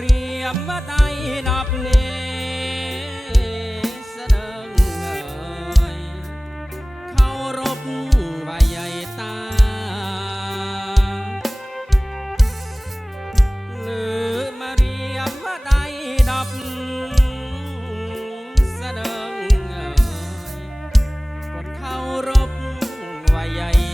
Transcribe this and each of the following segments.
เรียมว่าได้นับเน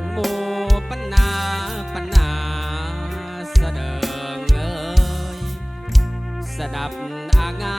ดหมูปัญนาปัญนาเสดงเอ่ยสดับอางา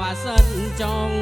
ว่าเส้นจง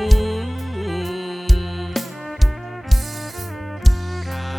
ขา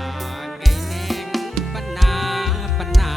ไงแนงปัญนาปัญนา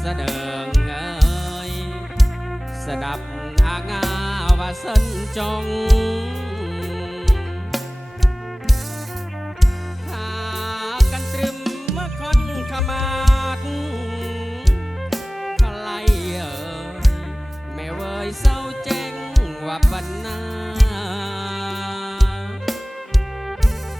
เสดงเอยสดับอางาว่าเส้นจง ขมาดขลายเอ่ยแม่เวยเศร้าแจ้งว่าปันนา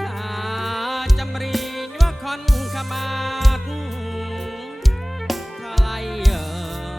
ถ้าจำรีว่าคนขมาดขลายเอ่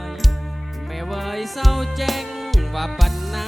ยแม่เวยเศร้าแจ้งว่าปันนา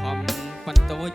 คอมปันโตย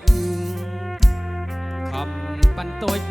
คำปันตุย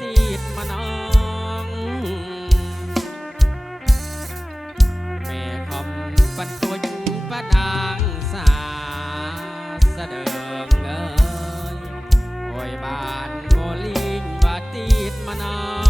ตีดมานอง แม่คำปันตุยประดังสาสะเดิงเอ้ยโอยบานโมลินว่าตีดมานอง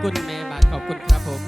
อาร์กุลเมบาทขอบคุณครับผม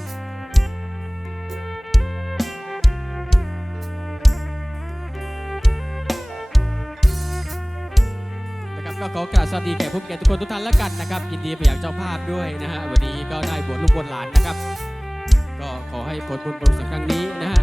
นะครับก็ขอกราบสวัสดีแก่ผู้มีเกียรติทุกคนทุกท่านแล้วกันนะครับยินดีไปอย่างเจ้าภาพด้วยนะฮะวันนี้ก็ได้บวชลูกบวชหลานนะครับ ก็ขอให้ผลบุญบุญสักครั้งนี้นะฮะ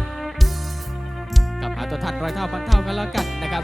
กลับหาตัวท่านร้อยเท่าพันเท่ากันแล้วกันนะครับ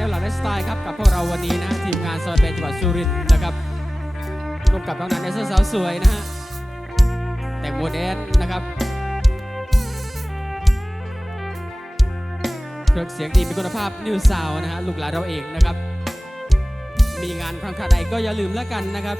หลหลายแนวหลากหลายสไตล์ครับกับพวกเราวันนี้นะทีมงานซอยเบนจังหวัดสุรินทร์นะครับร่วมกับน้องนันเนสเซอร์สาวสวยนะฮะแต่งโมเดนนะครับเครื่องเสียงดีมีคุณภาพนิวซาวนะฮะลูกหลานเราเองนะครับ มีงานครั้งใดก็อย่าลืมแล้วกันนะครับ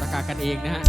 ประกาศกันเองนะฮะ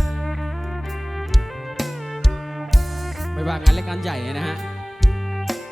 ไม่ว่างานเล็กงานใหญ่นะฮะ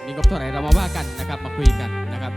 มีงบเท่าไหร่เรามาว่ากันนะครับมาคุยกันนะครับ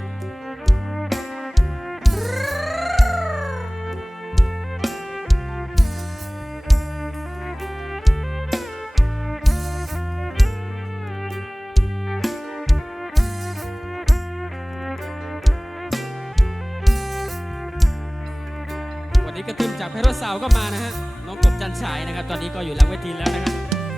วันนี้กระตุ้มจากเพโรสาวก็มานะฮะน้องกบจันฉายนะครับ ตอนนี้ก็อยู่หลังเวทีแล้วนะครับ